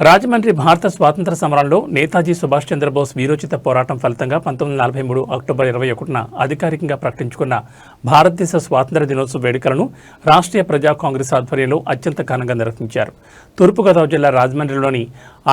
రాజమండ్రి భారత స్వాతంత్ర సమరంలో నేతాజీ సుభాష్ చంద్రబోస్ వీరోచిత పోరాటం ఫలితంగా పంతొమ్మిది నలభై మూడు అక్టోబర్ ఇరవై ఒకటిన అధికారికంగా ప్రకటించుకున్న భారతదేశ స్వాతంత్ర దినోత్సవ వేడుకలను రాష్ట్రీయ ప్రజా కాంగ్రెస్ ఆధ్వర్యంలో అత్యంత ఘనంగా నిర్వహించారు. తూర్పుగోదావరి జిల్లా రాజమండ్రిలోని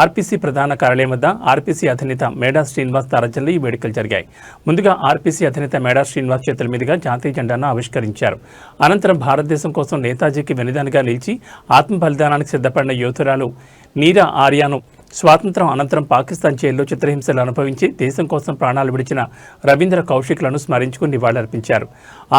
ఆర్పీసీ ప్రధాన కార్యాలయం వద్ద ఆర్పీసీ అధినేత మేడా శ్రీనివాస్ తారాజన్లో ఈ వేడుకలు జరిగాయి. ముందుగా ఆర్పీసీ అధినేత మేడా శ్రీనివాస్ చేతుల మీదుగా జాతీయ జెండాను ఆవిష్కరించారు. అనంతరం భారతదేశం కోసం నేతాజీకి వెనుదానిగా నిలిచి ఆత్మ బలిదానానికి సిద్ధపడిన యోధురాలు నీరా ఆర్యాను స్వాతంత్రం అనంతరం పాకిస్తాన్ జైల్లో చిత్రహింసలు అనుభవించి దేశం కోసం ప్రాణాలు విడిచిన రవీంద్ర కౌశిక్లను స్మరించుకుని నివాళులర్పించారు.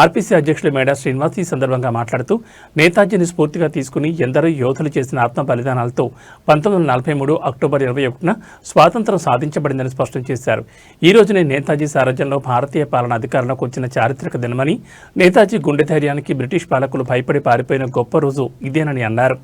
ఆర్పీసీ అధ్యక్షులు మేడా శ్రీనివాస్ ఈ సందర్భంగా మాట్లాడుతూ నేతాజీని స్ఫూర్తిగా తీసుకుని ఎందరో యోధులు చేసిన ఆత్మ బలిదానాలతో పంతొమ్మిది వందల నలభై మూడు అక్టోబర్ ఇరవై ఒకటిన స్వాతంత్రం సాధించబడిందని స్పష్టం చేశారు. ఈ రోజునే నేతాజీ సారథ్యంలో భారతీయ పాలన అధికారంలోకి వచ్చిన చారిత్రక దినమని నేతాజీ గుండె ధైర్యానికి బ్రిటిష్ పాలకులు భయపడి పారిపోయిన గొప్ప రోజు ఇదేనని అన్నారు.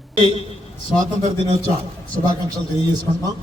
స్వాతంత్ర దినోత్సవ శుభాకాంక్షలు తెలియజేసుకుంటున్నాం.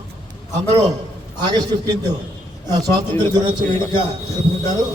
అందరూ ఆగస్ట్ ఫిఫ్టీన్త్ స్వాతంత్ర దినోత్సవ వేడుకగా జరుపుకుంటారు.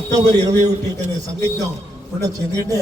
అక్టోబర్ ఇరవై ఒకటి అనే సందిగ్ధం ఉండొచ్చు. ఎందుకంటే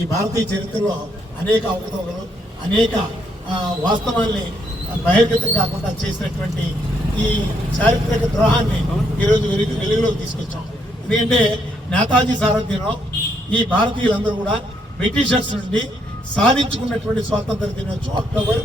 ఈ భారతీయ చరిత్రలో అనేక అవకతవకలు అనేక వాస్తవాల్ని బహిర్గతం కాకుండా చేసినటువంటి ఈ చారిత్రక ద్రోహాన్ని ఈరోజు వెలుగు వెలుగులోకి తీసుకొచ్చాం. ఎందుకంటే నేతాజీ సారథ్యంలో ఈ భారతీయులందరూ కూడా బ్రిటిషర్స్ నుండి సాధించుకున్నటువంటి స్వాతంత్ర దినోత్సవం అక్టోబర్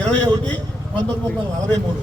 ఇరవై ఒకటి పంతొమ్మిది వందల నలభై మూడు.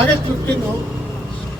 ఆగస్ట్ ఫిఫ్టీన్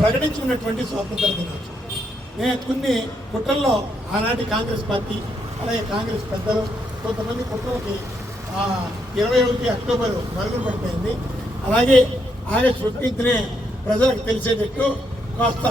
ప్రకటించుకున్నటువంటి స్వాతంత్ర దినోత్సవం. నేను కొన్ని కుట్రల్లో ఆనాటి కాంగ్రెస్ పార్టీ అలాగే కాంగ్రెస్ పెద్దలు కొంతమంది కుట్రలకి ఇరవై ఒకటి అక్టోబర్ మరుగున పడిపోయింది. అలాగే ఆగస్ట్ ఫిఫ్టీన్త్నే ప్రజలకు తెలిసేటట్టు కాస్త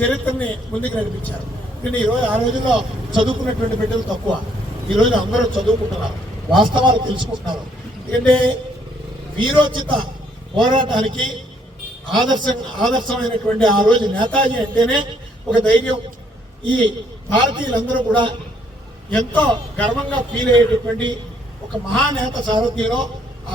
చరిత్రని ముందుకు నడిపించారు. కానీ ఈరోజు ఆ రోజుల్లో చదువుకున్నటువంటి బిడ్డలు తక్కువ. ఈరోజు అందరూ చదువుకుంటున్నారు. వాస్తవాలు తెలుసుకుంటున్నారు. ఎందుకంటే వీరోచిత పోరాటానికి ఆదర్శం ఆదర్శమైనటువంటి ఆ రోజు నేతాజీ అంటేనే ఒక ధైర్యం. ఈ భారతీయులందరూ కూడా ఎంతో గర్వంగా ఫీల్ అయ్యేటటువంటి ఒక మహానేత సారథ్యంలో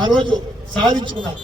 ఆ రోజు సాధించుకున్నారు.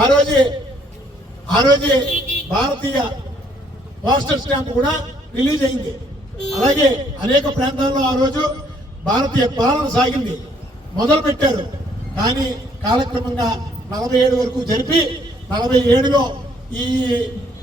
ఆ రోజే ఆ రోజే భారతీయ పోస్టల్ స్టాంప్ కూడా రిలీజ్ అయింది. అలాగే అనేక ప్రాంతాల్లో ఆ రోజు భారతీయ పాలన సాగింది. మొదలు పెట్టారు. కానీ కాలక్రమంగా నలభై ఏడు వరకు జరిపి నలభై ఏడులో ఈ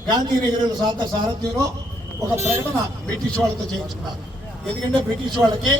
గాంధీనగర్ సాధ సారథ్యంలో ఒక ప్రకటన బ్రిటిష్ వాళ్ళతో చేయించుకున్నారు. ఎందుకంటే బ్రిటిష్ వాళ్ళకి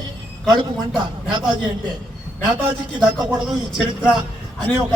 కడుపు మంట నేతాజీ అంటే. నేతాజీకి దక్కకూడదు ఈ చరిత్ర అనే ఒక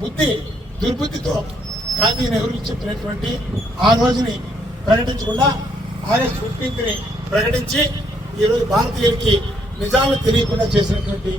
బుద్ధి దుర్బుద్ధితో గాంధీ నెహ్రూ చెప్పినటువంటి ఆ రోజుని ప్రకటించకుండా ఆగస్ట్ ఫిఫ్టీన్త్ని ప్రకటించి ఈరోజు భారతీయులకి నిజాలు తెలియకుండా చేసినటువంటి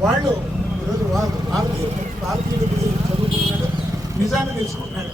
వాళ్ళు ఈరోజు వాళ్ళు భారతీయులు చదువుకుంటున్నాడు నిజాన్ని తెలుసుకుంటున్నాడు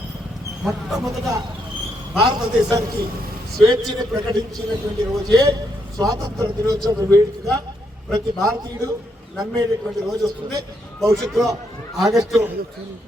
మొట్టమొదట భారతదేశానికి స్వేచ్ఛని ప్రకటించినటువంటి రోజే స్వాతంత్ర దినోత్సవ వేడుకగా ప్రతి భారతీయుడు నమ్మేటటువంటి రోజు వస్తుంది. భవిష్యత్తులో ఆగస్టు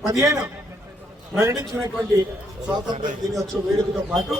పదిహేను ప్రకటించినటువంటి స్వాతంత్ర దినోత్సవ వేడుకతో పాటు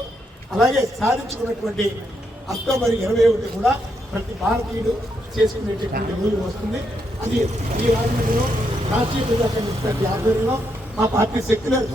అలాగే సాధించుకున్నటువంటి అక్టోబర్ ఇరవై ఒకటి కూడా ప్రతి భారతీయుడు చేసుకునేటటువంటి రోజు వస్తుంది. అది ఈ రాజమండ్రిలో రాష్ట్రీయ ప్రజా కాంగ్రెస్ ఆధ్వర్యంలో మా పార్టీ సెక్యులర్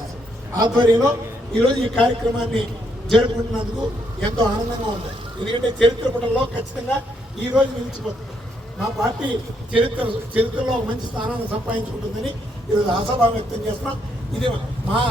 ఆధ్వర్యంలో ఈరోజు ఈ కార్యక్రమాన్ని జరుపుకుంటున్నందుకు ఎంతో ఆనందంగా ఉంది. ఎందుకంటే చరిత్ర పుటంలో ఖచ్చితంగా ఈ రోజు నిలిచిపోతుంది. మా పార్టీ చరిత్ర చరిత్రలో మంచి స్థానాన్ని సంపాదించుకుంటుందని ఈరోజు ఆశాభావం వ్యక్తం చేస్తున్నాం. ఇది మా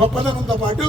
గొప్పతనంతో పాటు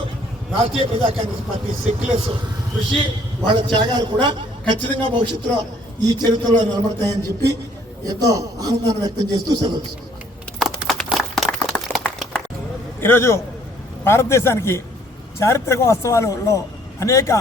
రాష్ట్రీయ ప్రజా కాంగ్రెస్ పార్టీ సెక్యులర్స్ కృషి వాళ్ళ త్యాగాలు కూడా ఖచ్చితంగా భవిష్యత్తులో ఈ చరిత్రలో నిలబడతాయని చెప్పి ఎంతో ఆనందాన్ని వ్యక్తం చేస్తూ సెలవు ఈరోజు భారతదేశానికి చారిత్రక వాస్తవాలలో అనేక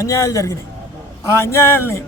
అన్యాయాలు జరిగినాయి. ఆ అన్యాయాల్ని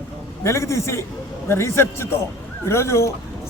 వెలుగు తీసి ఒక రీసెర్చ్తో ఈరోజు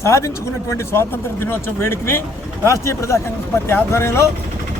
సాధించుకున్నటువంటి స్వాతంత్ర దినోత్సవ వేడుకని రాష్ట్రీయ ప్రజా కాంగ్రెస్ పార్టీ ఆధ్వర్యంలో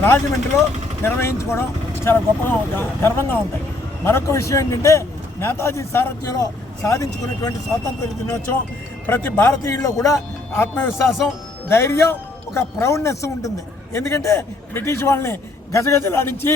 రాజమండ్రిలో నిర్వహించుకోవడం చాలా గొప్పగా గర్వంగా ఉంటాయి. మరొక విషయం ఏంటంటే నేతాజీ సారథ్యంలో సాధించుకున్నటువంటి స్వాతంత్ర దినోత్సవం ప్రతి భారతీయుల్లో కూడా ఆత్మవిశ్వాసం ధైర్యం ఒక ప్రౌడ్నెస్ ఉంటుంది. ఎందుకంటే బ్రిటిష్ వాళ్ళని గజగజలాడించి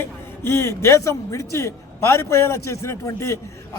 ఈ దేశం విడిచి పారిపోయేలా చేసినటువంటి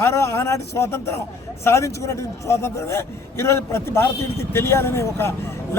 ఆరో ఆనాటి స్వాతంత్రం సాధించుకున్నటువంటి స్వాతంత్రమే ఈరోజు ప్రతి భారతీయుడికి తెలియాలనే ఒక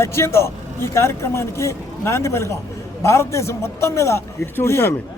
లక్ష్యంతో ఈ కార్యక్రమానికి నాంది పలికాం. భారతదేశం మొత్తం మీద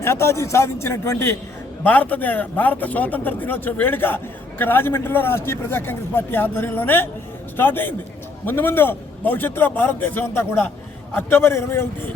నేతాజీ సాధించినటువంటి భారత భారత స్వాతంత్ర దినోత్సవ వేడుక ఒక రాజమండ్రిలో రాష్ట్రీయ ప్రజా కాంగ్రెస్ పార్టీ ఆధ్వర్యంలోనే స్టార్ట్ అయింది. ముందు ముందు భవిష్యత్తులో భారతదేశం అంతా కూడా అక్టోబర్ ఇరవై ఒకటి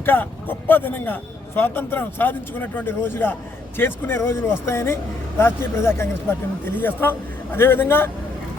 ఒక గొప్ప దినంగా స్వాతంత్రం సాధించుకున్నటువంటి రోజుగా చేసుకునే రోజులు వస్తాయని రాష్ట్రీయ ప్రజా కాంగ్రెస్ పార్టీని తెలియజేస్తాం అదేవిధంగా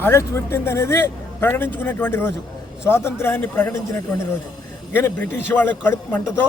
ఆగస్టు ఫిఫ్టీన్త్ అనేది ప్రకటించుకున్నటువంటి రోజు స్వాతంత్రాన్ని ప్రకటించినటువంటి రోజు. కానీ బ్రిటిష్ వాళ్ళ కడుపు మంటతో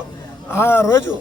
ఆ రోజు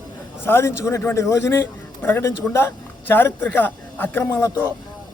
సాధించుకున్నటువంటి రోజుని ప్రకటించకుండా చారిత్రక అక్రమాలతో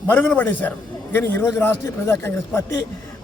మరుగున పడేశారు. కానీ ఈరోజు రాష్ట్రీయ ప్రజా కాంగ్రెస్ పార్టీ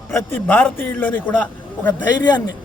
ప్రతి భారతీయుల్లోని కూడా ఒక ధైర్యాన్ని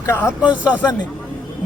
ఒక ఆత్మవిశ్వాసాన్ని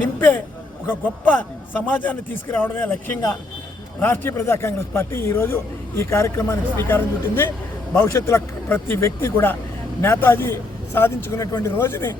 నింపే ఒక గొప్ప సమాజాన్ని తీసుకురావడమే లక్ష్యంగా రాష్ట్రీయ ప్రజా కాంగ్రెస్ పార్టీ ఈరోజు ఈ కార్యక్రమానికి శ్రీకారం చుట్టింది. భవిష్యత్తులో ప్రతి వ్యక్తి కూడా నేతాజీ సాధించుకున్నటువంటి రోజుని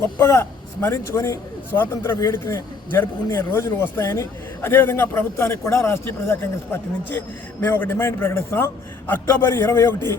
గొప్పగా స్మరించుకొని స్వాతంత్ర వేడుకని జరుపుకునే రోజులు వస్తాయని అదేవిధంగా ప్రభుత్వానికి కూడా రాష్ట్రీయ ప్రజా కాంగ్రెస్ పార్టీ నుంచి మేము ఒక డిమాండ్ ప్రకటిస్తున్నాం. అక్టోబర్ ఇరవై ఒకటి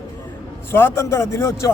స్వాతంత్ర దినోత్సవ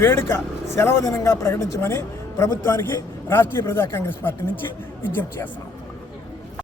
వేడుక సెలవు దినంగా ప్రకటించమని ప్రభుత్వానికి రాష్ట్రీయ ప్రజా కాంగ్రెస్ పార్టీ నుంచి విజ్ఞప్తి చేస్తున్నాం.